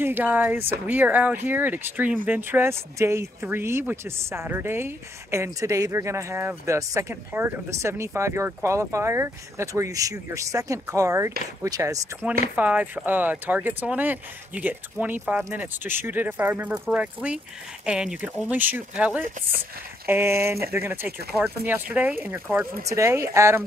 Okay guys, we are out here at Extreme Benchrest day three, which is Saturday. And today they're gonna have the second part of the 75 yard qualifier. That's where you shoot your second card, which has 25 uh, targets on it. You get 25 minutes to shoot it if I remember correctly. And you can only shoot pellets and they're going to take your card from yesterday and your card from today, add them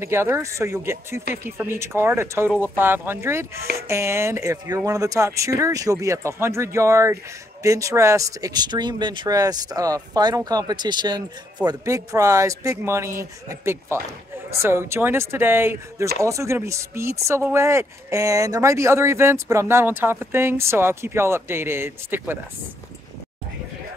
together, so you'll get 250 from each card, a total of 500. And if you're one of the top shooters, you'll be at the 100 yard bench rest, extreme bench rest, uh, final competition for the big prize, big money, and big fun. So join us today. There's also going to be speed silhouette, and there might be other events, but I'm not on top of things, so I'll keep y'all updated. Stick with us.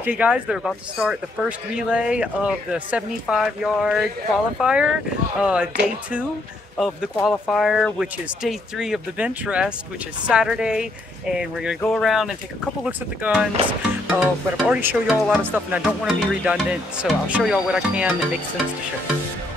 Okay guys, they're about to start the first relay of the 75 yard qualifier, uh, day two of the qualifier, which is day three of the bench rest, which is Saturday. And we're gonna go around and take a couple looks at the guns. Uh, but I've already showed y'all a lot of stuff and I don't wanna be redundant. So I'll show y'all what I can that makes sense to show.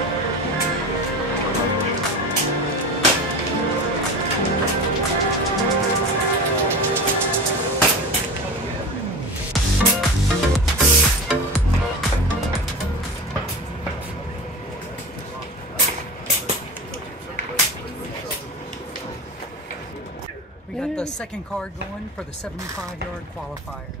Second card going for the 75 yard qualifier.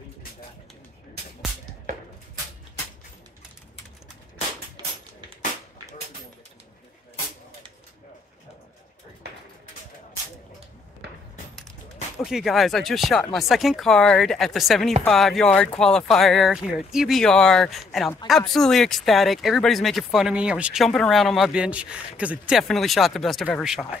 Okay guys, I just shot my second card at the 75 yard qualifier here at EBR and I'm absolutely ecstatic. Everybody's making fun of me. I was jumping around on my bench because I definitely shot the best I've ever shot.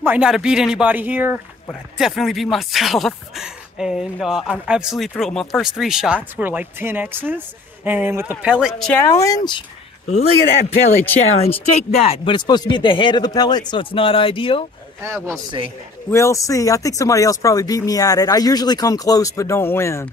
Might not have beat anybody here, but I definitely beat myself. And uh, I'm absolutely thrilled. My first three shots were like 10 X's. And with the pellet challenge, look at that pellet challenge. Take that. But it's supposed to be at the head of the pellet, so it's not ideal. Uh, we'll see. We'll see. I think somebody else probably beat me at it. I usually come close but don't win.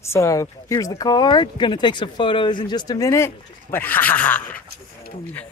So here's the card. Gonna take some photos in just a minute. But ha ha ha.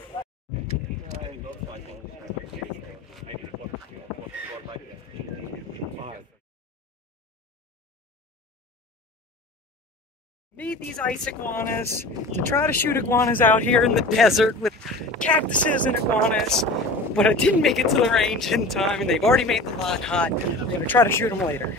Made these ice iguanas to try to shoot iguanas out here in the desert with cactuses and iguanas, but I didn't make it to the range in time and they've already made the lot hot. I'm gonna try to shoot them later.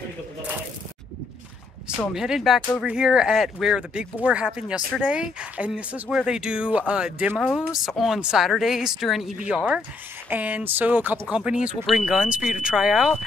So I'm headed back over here at where the big bore happened yesterday, and this is where they do uh, demos on Saturdays during EBR. And so a couple companies will bring guns for you to try out.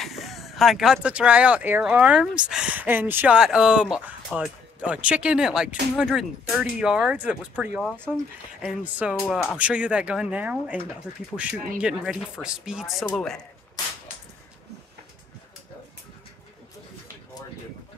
I got to try out air arms and shot um, a, a chicken at like 230 yards. That was pretty awesome. And so uh, I'll show you that gun now, and other people shooting, getting ready for speed silhouette.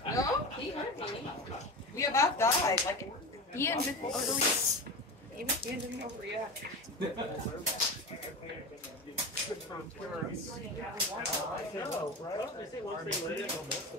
No, he hurt me. We about died. Like Ian didn't overreact. Ian didn't overreact.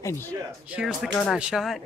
And here's the gun I shot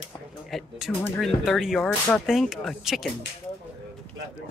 at 230 yards, I think. A chicken.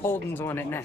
Holden's on it now.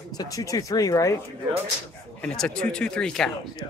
It's a 223, right? And it's a 223 count.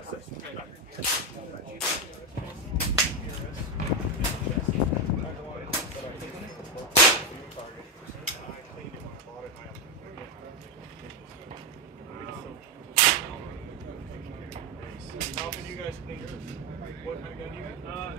Uh?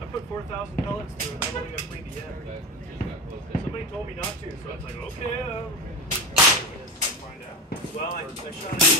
I put 4,000 pellets through it. I don't think I've cleaned it yet. Somebody told me not to, so I was like, okay. Uh, find out. Well, I, I shot it.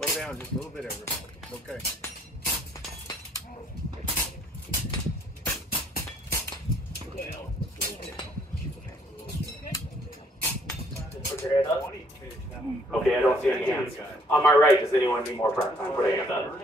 Slow down just a little bit, everybody. Okay. Mm. Okay, I don't see any hands. On my right, does anyone need more prep time? Put a hand up.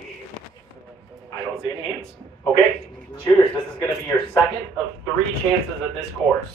I don't see any hands. Okay, shooters, this is going to be your second of three chances at this course.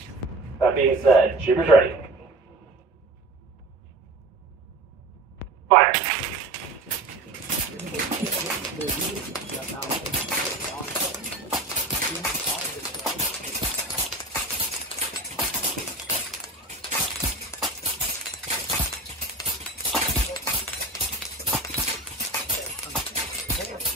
That being said, shooters ready. Fire.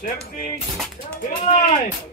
17, 15, 5,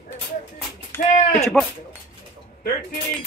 10, 13,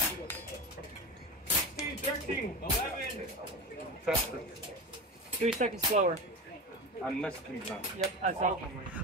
13, 11. Three seconds slower.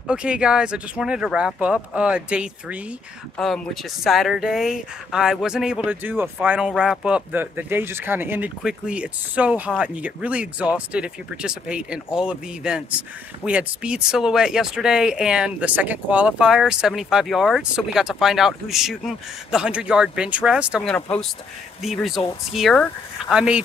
Okay, guys, I just wanted to wrap up uh, day three, um, which is Saturday. I wasn't able to do a final wrap up. The, the day just kind of ended quickly. It's so hot, and you get really exhausted if you participate in all of the events. We had speed silhouette yesterday and the second qualifier, 75 yards. So we got to find out who's shooting the 100 yard bench rest. I'm going to post the results here. I made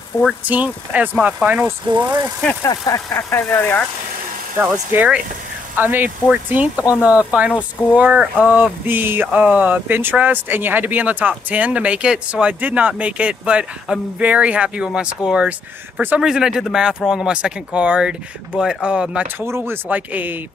14th as my final score. there they are. That was Garrett. I made 14th on the final score of the uh, bench rest, and you had to be in the top 10 to make it. So I did not make it, but I'm very happy with my scores. For some reason, I did the math wrong on my second card, but uh, my total was like a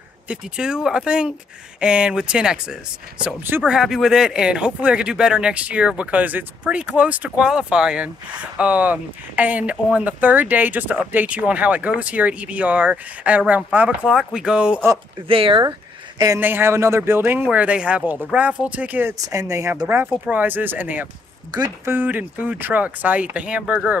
452, I think, and with 10 X's. So I'm super happy with it, and hopefully I can do better next year because it's pretty close to qualifying. Um, and on the third day, just to update you on how it goes here at EBR, at around 5 o'clock, we go up there and they have another building where they have all the raffle tickets and they have the raffle prizes and they have good food and food trucks. I eat the hamburger, I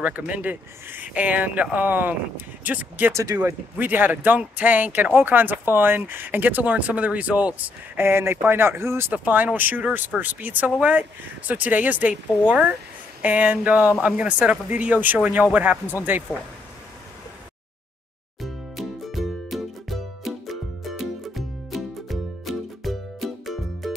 recommend it. And um, just get to do a, we had a dunk tank and all kinds of fun and get to learn some of the results. And they find out who's the final shooters for Speed Silhouette. So today is day four. And um, I'm gonna set up a video showing y'all what happens on day four.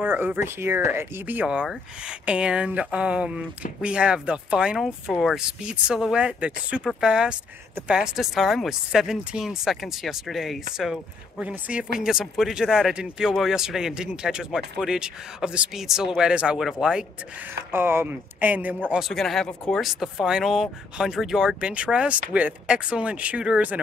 Four over here at EBR, and um, we have the final for Speed Silhouette that's super fast. The fastest time was 17 seconds yesterday, so we're gonna see if we can get some footage of that. I didn't feel well yesterday and didn't catch as much footage of the Speed Silhouette as I would have liked. Um, and then we're also gonna have, of course, the final 100 yard bench rest with excellent shooters and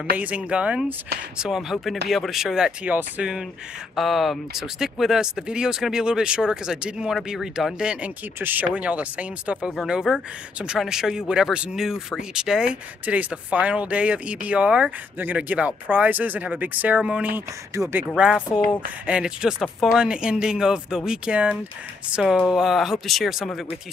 amazing guns. So I'm hoping to be able to show that to y'all soon. Um, so stick with us. The video is going to be a little shorter because I didn't want to be redundant and keep just showing y'all the same stuff over and over. So I'm trying to show you whatever's new for each day. Today's the final day of EBR. They're going to give out prizes and have a big ceremony, do a big raffle, and it's just a fun ending of the weekend. So uh, I hope to share some of it with you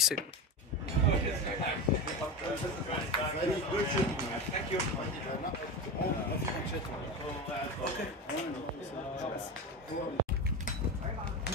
soon.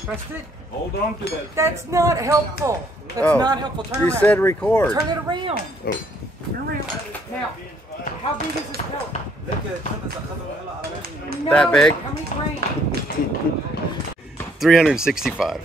Pressed it? Hold on to that. That's not helpful. That's Oh, not helpful. Turn you around. You said record. Turn it around. Oh. Turn around. Now, how big is this pellet? No, That big? How many grains? 365.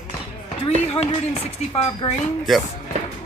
365 grains? Yep.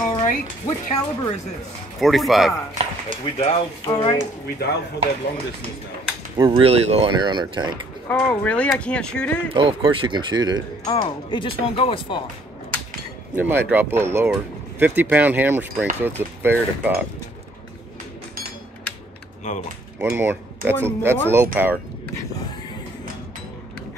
All right. What caliber is this? 45. But we dialed for All right. we dialed for that long distance now. We're really low on air on our tank. Oh, really? I can't shoot it? Oh, of course you can shoot it. Oh, it just won't go as far. It might drop a little lower. 50 pound hammer spring, so it's a fair to cock. Another one. One more. That's One that's more? low power.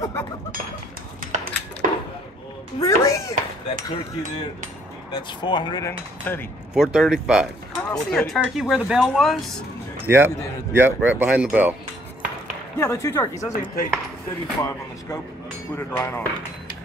Really? That turkey there, that's 430. 435. I don't see a turkey where the bell was. Yep. Yep, right behind the bell. Yeah, the two turkeys. I see. Take 35 on the scope, put it right on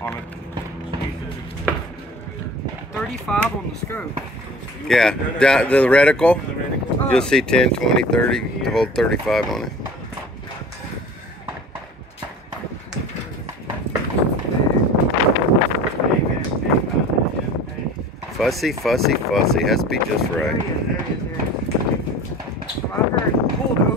on it. 35 on the scope. Yeah, down the reticle, The ready? Oh, you'll see 10, 20, 30, to hold 35 on it. Fussy, fussy, fussy. Has to be just there right.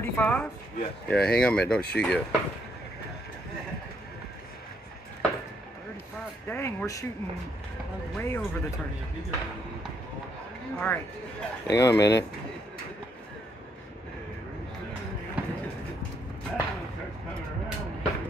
35. Yes. Yeah, hang on, man. Don't shoot yet. 35. Dang, we're shooting way over the turkey. All right. Hang on a minute.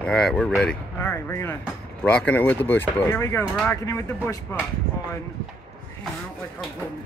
All right, we're ready. All right, we're gonna. Rocking it with the bush Here we go. Rocking it with the bush buck on. Hang on, I don't like oh, how good.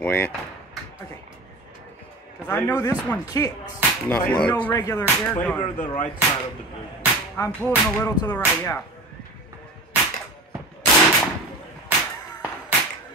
Wah. Okay. Because I know this one kicks. Not There's no regular air Favor gun. the right side of the turkey. I'm pulling a little to the right. Yeah.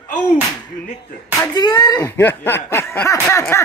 Oh, you nicked it. I did. Yeah,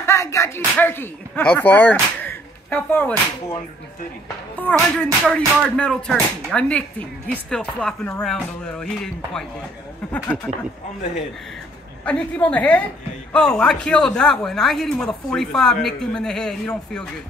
I got you, turkey. How far? How far was it? 430. 430 yard metal turkey. I nicked him. He's still flopping around a little. He didn't quite get it. On the head. I nicked him on the head? Oh, I killed that one. I hit him with a 45, nicked him in the head. He don't feel good.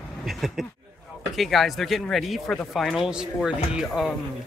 okay, guys, they're getting ready for the finals for the um,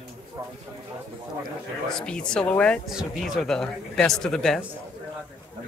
speed silhouette. So these are the best of the best. I'm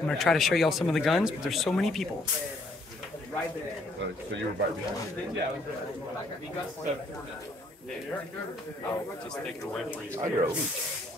gonna try to show y'all some of the guns, but there's so many people. So you were right behind. I drove.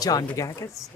John Dagakis.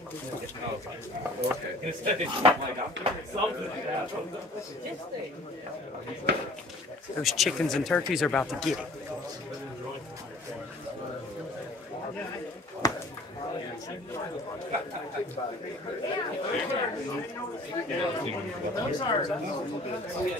Those chickens and turkeys are about to get it.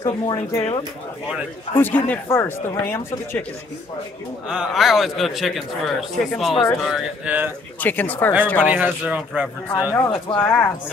Good morning, Caleb. Good Morning. Who's getting it first, the Rams or the chickens? Uh, I always go chickens first. Chickens first? target. Yeah. Chickens first. Everybody has their own preference. I know, that's why I asked.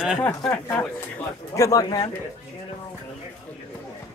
Good luck, man.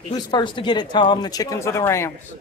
Who's first to get it, Tom? The chickens or the Rams?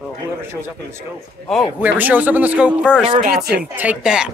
Well, whoever shows up in the scope. Oh, whoever shows up in the scope first gets it. Take that.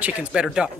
Chickens better duck.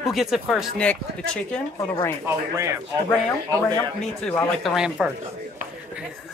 Who gets it first, Nick? The chicken or the ram? Oh, the ram. The ram? The ram? Me too. I like the ram first.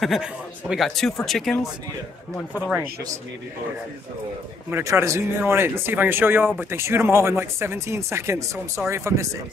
so we got two for chickens, one for the ram. I'm gonna try to zoom in on it and see if I can show y'all, but they shoot them all in like 17 seconds, so I'm sorry if I miss it.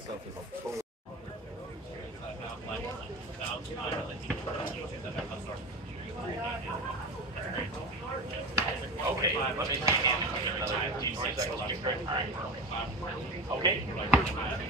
Okay.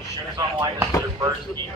Shooters on line to the first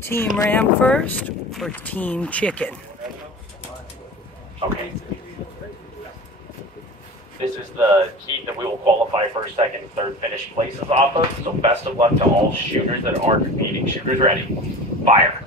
Team Ram first or Team Chicken? Okay. This is the heat that we will qualify for second, and third finish places off of. So best of luck to all shooters that aren't competing. Shooters ready. Fire.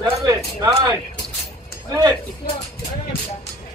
Seven, nine, six,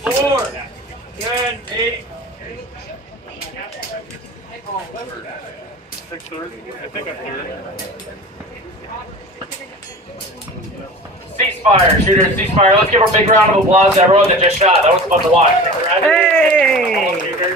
four, ten, eight. Six thirty. I think I'm third. Ceasefire, shooters, ceasefire. Let's give a big round of applause to everyone that just shot. That was fun to watch. Hey!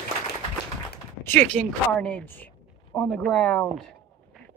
Chicken carnage on the ground.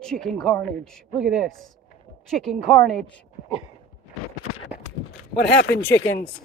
Chicken carnage. Look at this. Chicken carnage. What happened, chickens?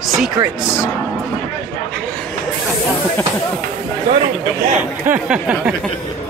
Secrets.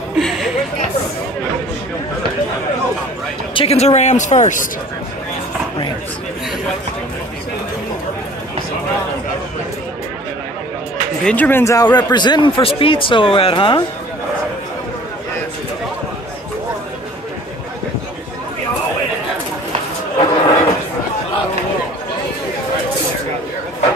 Chickens or rams first? Rams. Benjamin's out representing for Speed Silhouette, huh?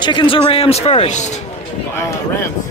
Chickens or rams first? Uh, Rams.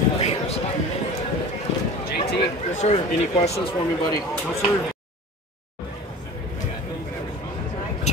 JT. Yes, sir. Any questions for me, buddy? No, sir.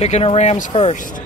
Chicken or rams first?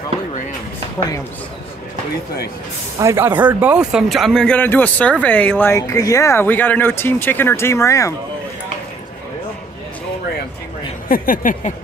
Probably Rams. Rams. What do you think? I've, I've heard both. I'm, I'm gonna do a survey. Like, oh, yeah, we gotta know Team Chicken or Team Ram. Oh, Go Rams. Team Rams.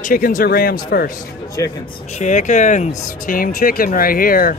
Chickens or rams first? Chickens. Chickens. Team Chicken right here.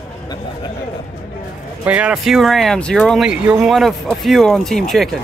We got a few rams. You're only you're one of a few on Team Chicken.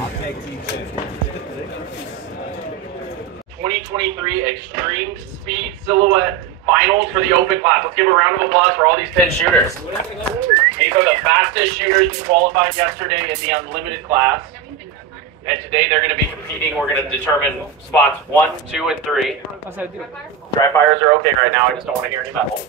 2023 Extreme Speed Silhouette Finals for the open class. Let's give a round of applause for all these 10 shooters. These are the fastest shooters who qualified yesterday in the unlimited class. And today they're going to be competing. We're going to determine spots one, two, and three. Dry fires are okay right now. I just don't want to hear any metal.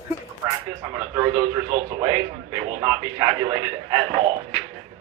Practice, I'm going to throw those results away. They will not be tabulated at all.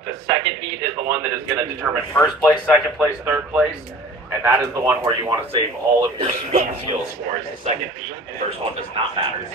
The second heat is the one that is going to determine first place, second place, third place. And that is the one where you want to save all of your speed skills for. Is the second beat. The first one does not matter.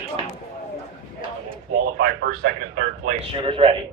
We'll qualify first, second, and third place. Shooters ready.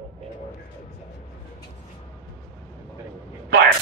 Fire.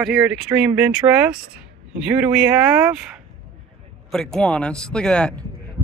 Out here at Extreme Benchrest. And who do we have? But iguanas. Look at that.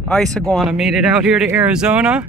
Ice iguana made it out here to Arizona.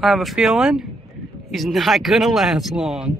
I have a feeling he's not gonna last long.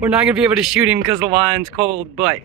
We're not gonna be able to shoot him because the line's cold, but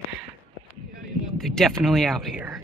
they're definitely out here.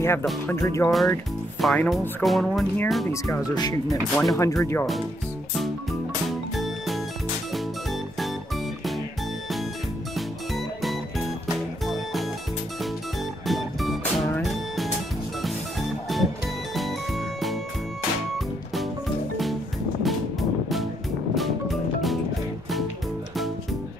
We have the 100 yard finals going on here. These guys are shooting at 100 yards.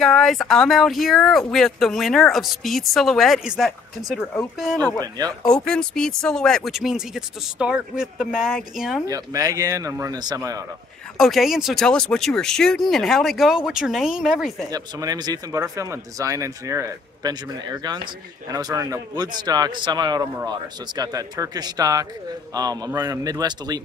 Guys, I'm out here with the winner of Speed Silhouette. Is that considered open or what? Open, yep. Open Speed Silhouette, which means he gets to start with the mag in. Yep, mag in. I'm running a semi-auto. Okay, and so tell us what you were shooting and how'd it go, what's your name, everything. Yep. So my name is Ethan Butterfield. I'm a design engineer at Benjamin Air Guns, and I was running a Woodstock semi-auto Marauder. So it's got that Turkish stock. Um, I'm running a Midwest Elite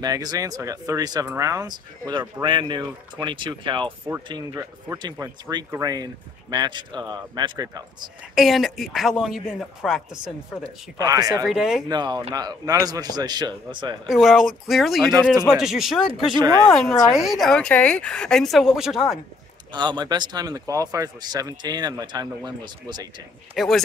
magazine, so I got 37 rounds with our brand new 22 cal 14 14.3 grain matched uh, match grade pellets. And how long you been practicing for this? You practice I- every I- No, not not as much as I should. Let's say. Well, clearly you Enough did it as much as you should because you right, won, right? right. Okay. And so what was your time? Uh, my best time in the qualifiers was 17, and my time to win was was 18. It was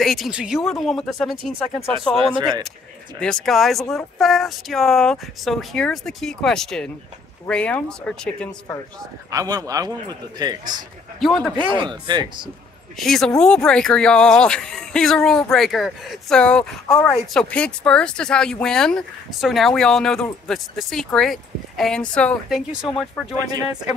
18. So you were the one with the 17 seconds I That's- saw on the right. This guy's a little fast, y'all. So here's the key question. Rams or chickens first? I went I went with the pigs. You want the I went with pigs? the pigs. He's a rule breaker, y'all. He's a rule breaker. So, all right. So pigs first is how you win. So now we all know the the, the secret. And so, thank you so much for joining us. And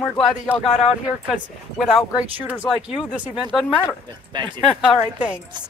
we're glad that y'all got out here because without great shooters like you, this event doesn't matter. Thank you. all right. Thanks.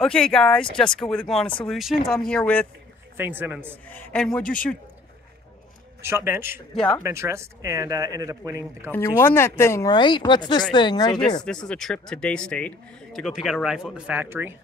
Okay, guys. Jessica with Iguana Solutions. I'm here with, Thane Simmons. and would you shoot? Shot bench. Yeah. Bench rest, and uh, ended up winning the competition. And you won that thing, right? What's That's this thing right so here? This, this is a trip to Daystate to go pick out a rifle at the factory.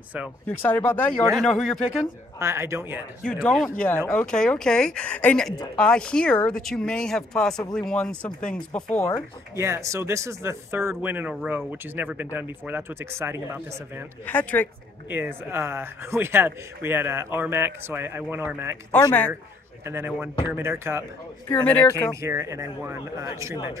So You excited about that? You already Yeah. know who you're picking? I, I don't yet. You I don't yet. Nope. Okay, okay. And I hear that you may have possibly won some things before. Yeah, so this is the third win in a row, which has never been done before. That's what's exciting about this event. Hat trick. Is uh, we had we had uh, RMAC, so I, I won RMAC. This RMAC. Year, and then I won Pyramyd Air Cup. Pyramyd and then Air I came Cup. here and I won uh, Extreme Bench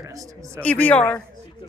Rest. So three in a EBR. row.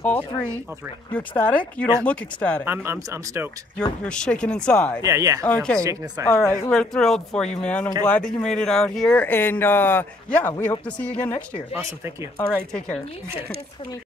All three. All three. You're ecstatic? You don't look ecstatic. I'm, I'm, I'm stoked. You're, you're shaking inside. Yeah, yeah, I'm Okay. shaking inside, All right. We're thrilled for you, man. I'm Okay. glad that you made it out here. And uh, yeah, we hope to see you again next year. Awesome, thank you. All right. Take care. Can you take this for me?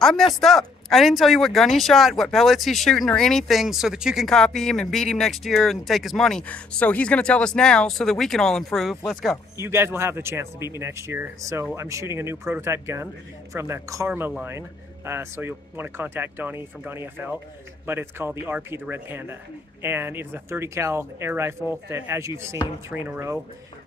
I messed up. I didn't tell you what gun he shot, what pellets he's shooting, or anything so that you can copy him and beat him next year and take his money. So he's going to tell us now so that we can all improve. Let's go. You guys will have the chance to beat me next year. So I'm shooting a new prototype gun from the Karma line. Uh, so you'll want to contact Donny from Donny FL, but it's called the RP, the Red Panda, and it is a 30 cal air rifle that, as you've seen three in a row,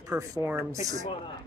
performs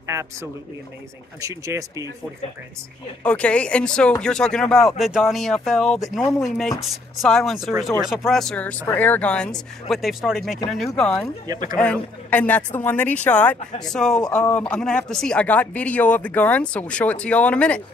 absolutely amazing. I'm shooting JSB 44 grains. Okay, and so you're talking about the Donny FL that normally makes silencers or Yep. suppressors for air guns, but they've started making a new gun. Yep, they're and and that's the one that he shot. So um, I'm gonna have to see. I got video of the gun, so we'll show it to y'all in a minute.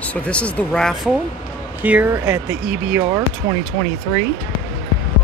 So this is the raffle here at the EBR 2023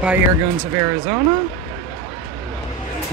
by Air Guns of Arizona.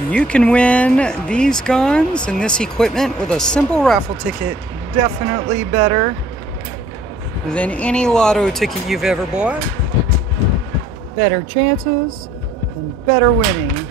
You can win these guns and this equipment with a simple raffle ticket. Definitely better than any lotto ticket you've ever bought. Better chances and better winnings.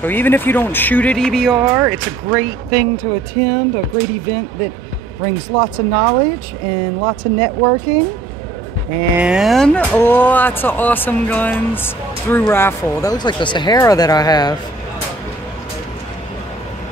So even if you don't shoot at EBR, it's a great thing to attend, a great event that brings lots of knowledge and lots of networking and lots of awesome guns through raffle. That looks like the Sahara that I have.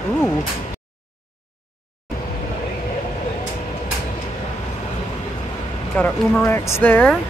Ooh. Got a Umarex there.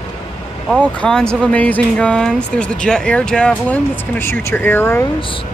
All kinds of amazing guns. There's the jet air javelin that's going to shoot your arrows.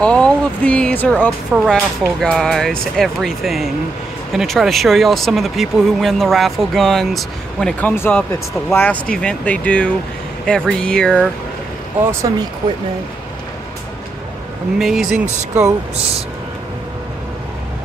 All of these are up for raffle, guys. Everything. Gonna try to show y'all some of the people who win the raffle guns. When it comes up, it's the last event they do every year. Awesome equipment. Amazing scopes.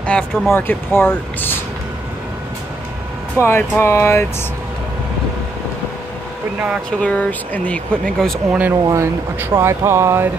Aftermarket parts. Bipods. Binoculars. And the equipment goes on and on. A tripod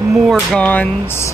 more guns.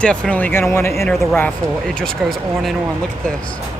Definitely going to want to enter the raffle. It just goes on and on. Look at this.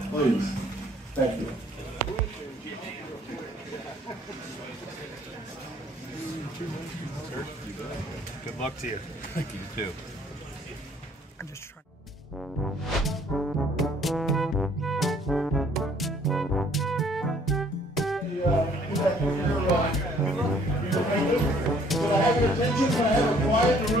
Have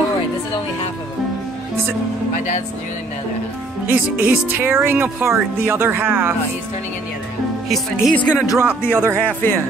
Don't worry, this is only half of them. My dad's doing the other half. he's he's tearing apart the other No, half. he's turning in the other half. He's he's gonna drop the other half in.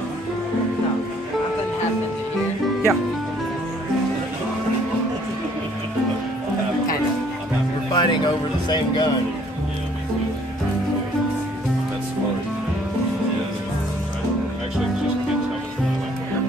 No, I'm putting half into here. Yeah. Kind of. You're fighting over the same gun.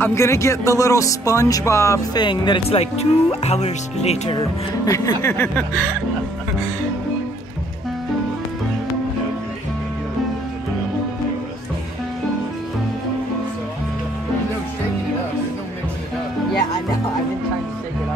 I'm gonna get the little SpongeBob thing that it's like two hours later. Yeah, I know. I've been trying to shake it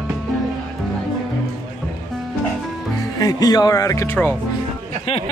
up. Y'all are out of control.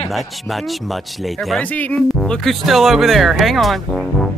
much, much, much later. Everybody's eating. Look who's still over there. Hang on.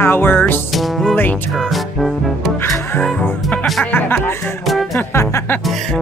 Hours later.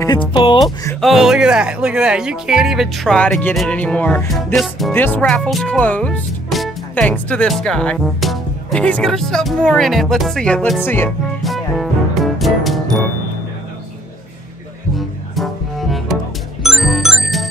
it's full. Oh, look at that. Look at that. You can't even try to get it anymore. This this raffle's closed thanks to this guy. He's gonna shove more in it. Let's see it. Let's see it.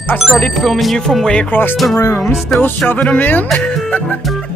I started filming you from way across the room, still shoving them in.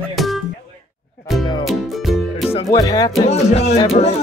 what happened, Everett?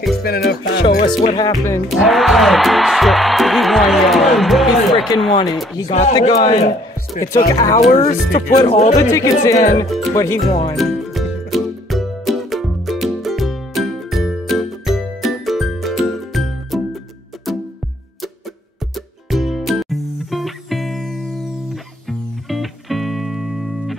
He's been enough time. Show us what happened. He won, y'all. He freaking won it. He got the gun. It took hours to put all the tickets in, but he won.